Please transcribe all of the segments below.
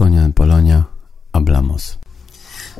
Estonia, Polonia, Ablamos.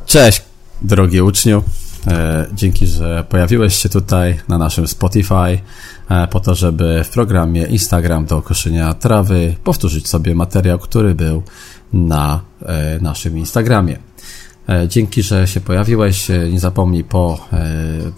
Cześć, drogi uczniu. E, dzięki, że pojawiłeś się tutaj na naszym Spotify e, po to, żeby w programie Instagram do koszenia trawy powtórzyć sobie materiał, który był na e, naszym Instagramie. Dzięki, że się pojawiłeś. Nie zapomnij po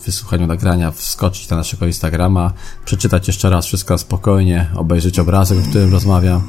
wysłuchaniu nagrania wskoczyć na naszego Instagrama, przeczytać jeszcze raz wszystko spokojnie, obejrzeć obrazek, o którym rozmawiam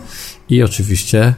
i oczywiście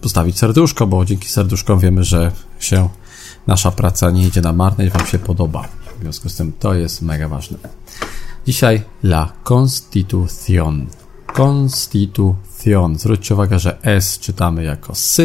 postawić serduszko, bo dzięki serduszkom wiemy, że się nasza praca nie idzie na marne i Wam się podoba. W związku z tym to jest mega ważne. Dzisiaj la Constitución. Constitución. Zwróćcie uwagę, że S czytamy jako S,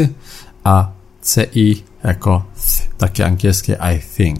a CI jako takie angielskie I think.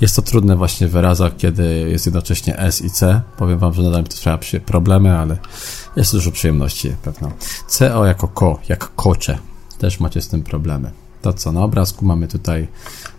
Jest to trudne właśnie w wyrazach, kiedy jest jednocześnie S i C. Powiem Wam, że nadal mi to sprawia się problemy, ale jest dużo przyjemności pewno. CO jako ko, jak kocze. Też macie z tym problemy. To co, na obrazku mamy tutaj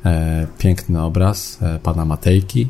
e, piękny obraz e, pana Matejki,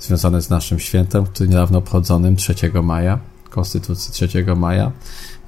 związany z naszym świętem, który niedawno obchodzonym 3 maja, Konstytucji 3 maja.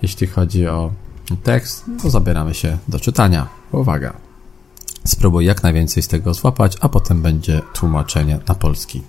Jeśli chodzi o tekst, to zabieramy się do czytania. Uwaga! Spróbuj jak najwięcej z tego złapać, a potem będzie tłumaczenie na polski.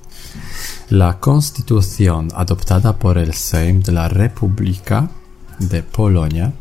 La Constitución adoptada por el Sejm de la República de Polonia,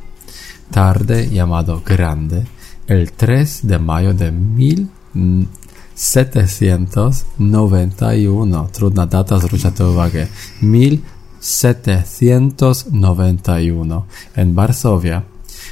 tarde llamado Grande, el 3 de mayo de 1791. Trudna data, zwróćcie uwagę. 1791. En Varsovia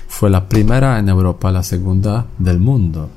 fue la primera en Europa, la segunda del mundo.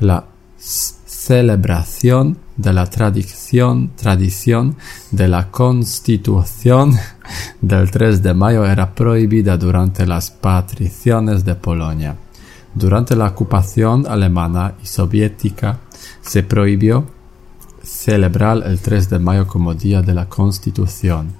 La celebración de la tradición, tradición de la constitución del 3 de mayo era prohibida durante las patriciones de Polonia. Durante la ocupación alemana y soviética se prohibió celebrar el 3 de mayo como Día de la Constitución.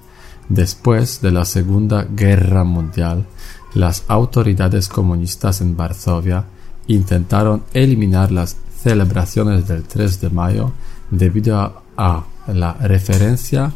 Después de la Segunda Guerra Mundial, las autoridades comunistas en Varsovia intentaron eliminar las celebraciones del 3 de mayo debido a, la referencia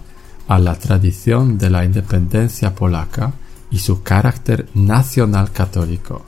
a la tradición de la independencia polaca y su carácter nacional católico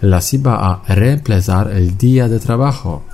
las iba a reemplazar el día de trabajo.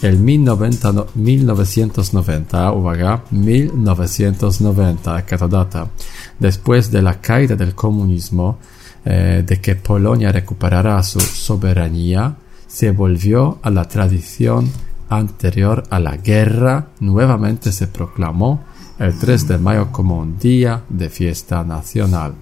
El 1990, uwaga, 1990, esta data, después de la caída del comunismo, eh, de que Polonia recuperará su soberanía, se volvió a la tradición anterior a la guerra, nuevamente se proclamó el 3 de mayo como un día de fiesta nacional.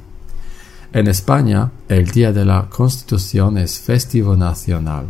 En España, el Día de la Constitución es festivo nacional.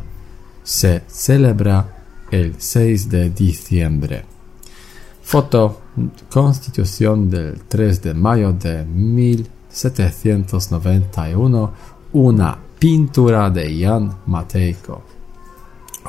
Se celebra el 6 de diciembre. Foto Constitución del 3 de mayo de 1791. Una pintura de Jan Matejko.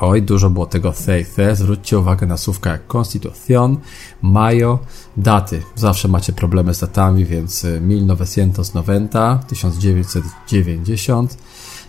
Oj, dużo było tego the. Zwróćcie uwagę na słówka jak Constitución, Mayo, daty. Zawsze macie problemy z datami, więc 1990, 1990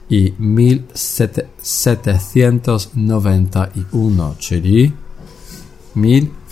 i 1791, czyli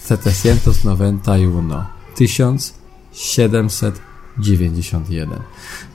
1791, 1791.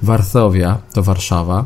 Warszawia to Warszawa,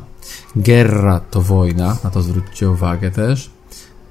Guerra to wojna, na to zwróćcie uwagę też.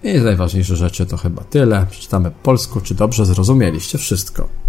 I najważniejsze rzeczy to chyba tyle. Przeczytamy polsku, czy dobrze zrozumieliście wszystko.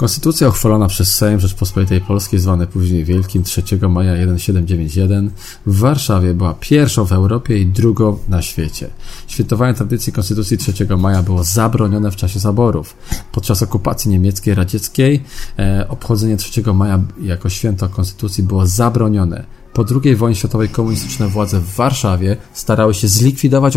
Konstytucja uchwalona przez Sejm Rzeczpospolitej Polskiej, zwany później Wielkim 3 maja 1791 w Warszawie była pierwszą w Europie i drugą na świecie. Świętowanie tradycji Konstytucji 3 maja było zabronione w czasie zaborów. Podczas okupacji niemieckiej radzieckiej e, obchodzenie 3 maja jako święto Konstytucji było zabronione. Po II wojnie światowej komunistyczne władze w Warszawie starały się zlikwidować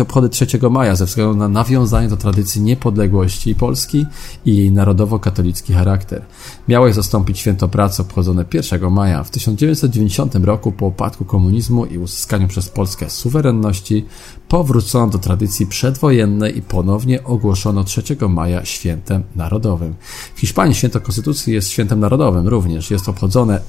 obchody 3 maja ze względu na nawiązanie do tradycji niepodległości Polski i jej narodowo-katolicki charakter. Miało je zastąpić święto pracy obchodzone 1 maja. W 1990 roku po upadku komunizmu i uzyskaniu przez Polskę suwerenności powrócono do tradycji przedwojennej i ponownie ogłoszono 3 maja świętem narodowym. W Hiszpanii święto Konstytucji jest świętem narodowym również. Jest obchodzone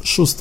6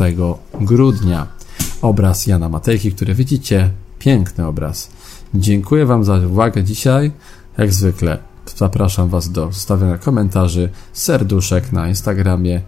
grudnia obraz Jana Matejki, który widzicie. Piękny obraz. Dziękuję Wam za uwagę dzisiaj. Jak zwykle zapraszam Was do zostawiania komentarzy, serduszek na Instagramie,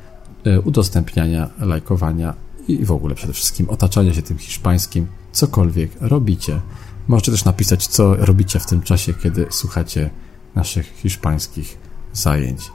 y, udostępniania, lajkowania i w ogóle przede wszystkim otaczania się tym hiszpańskim, cokolwiek robicie. Możecie też napisać, co robicie w tym czasie, kiedy słuchacie naszych hiszpańskich zajęć.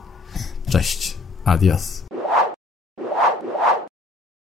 Cześć, adios.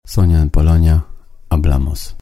Sonia Polonia, hablamos.